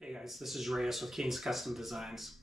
Hey guys, this is Reyes with King's Custom Designs.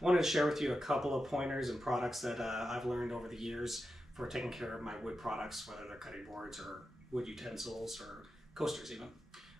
I wanted to share with you a couple of pointers and products that uh, I've learned over the years for taking care of my wood products, whether they're cutting boards or wood utensils or coasters even.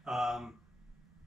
Um,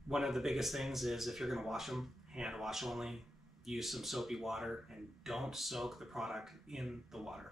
one of the biggest things is if you're going to wash them, hand wash only, use some soapy water, and don't soak the product in the water.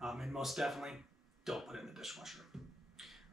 Um, and most definitely, don't put it in the dishwasher.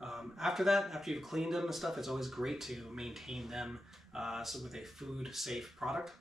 Um, after that, after you've cleaned them and stuff, it's always great to maintain them uh, so with a food safe product.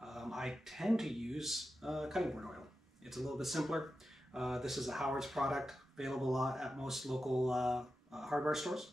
Um, I tend to use uh, cutting board oil. It's a little bit simpler. Uh, this is a Howard's product, available at most local uh, uh, hardware stores.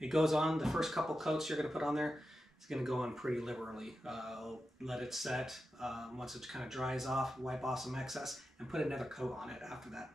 It goes on, the first couple coats you're going to put on there, it's going to go on pretty liberally. Uh, let it set. Um, once it kind of dries off, wipe off some excess and put another coat on it after that.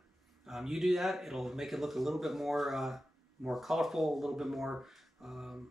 Um, you do that, it'll make it look a little bit more more colorful, a little bit more um,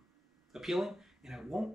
appealing, and it won't,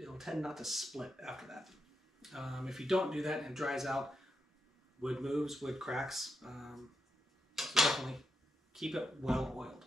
it'll tend not to split after that. Um, if you don't do that and it dries out, wood moves, wood cracks, um, so definitely keep it well oiled.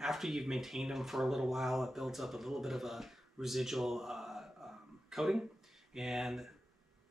After you've maintained them for a little while, it builds up a little bit of a residual uh, um, coating, and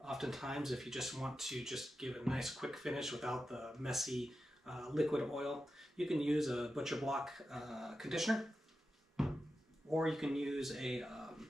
oftentimes if you just want to just give a nice quick finish without the messy uh, liquid oil, you can use a butcher block uh, conditioner or you can use a um,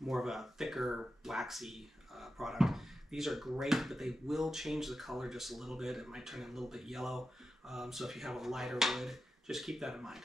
more of a thicker waxy uh, product. These are great, but they will change the color just a little bit. It might turn a little bit yellow. Um, so if you have a lighter wood, just keep that in mind.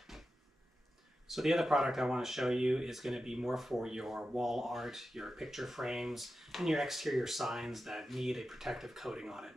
So the other product I want to show you is going to be more for your wall art, your picture frames, and your exterior signs that need a protective coating on it.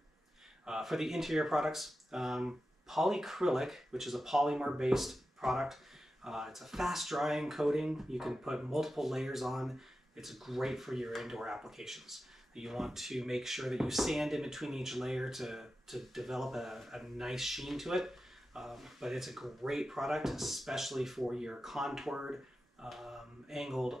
Uh, for the interior products, um, polycrylic, which is a polymer based product. Uh, it's a fast drying coating. You can put multiple layers on. It's great for your indoor applications. You want to make sure that you sand in between each layer to, to develop a, a nice sheen to it. Um, but it's a great product, especially for your contoured, um, angled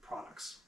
products.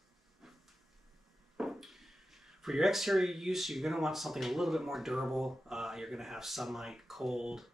For your exterior use, you're going to want something a little bit more durable. Uh, you're going to have sunlight, cold,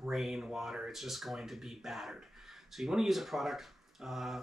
rain, water, it's just going to be battered. So you want to use a product uh,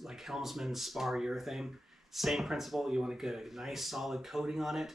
like Helmsman Spar Urethane. Same principle, you want to get a nice solid coating on it.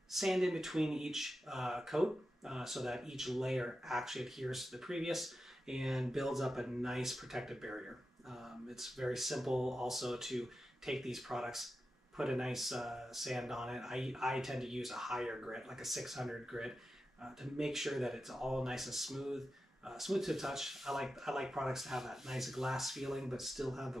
Sand in between each uh, coat uh, so that each layer actually adheres to the previous and builds up a nice protective barrier. Um, it's very simple also to take these products, put a nice uh, sand on it. I, I tend to use a higher grit, like a 600 grit, uh, to make sure that it's all nice and smooth, uh, smooth to touch. I like I like products to have that nice glass feeling, but still have the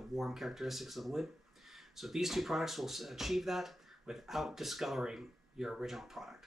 warm characteristics of the wood. So these two products will achieve that without discoloring your original product.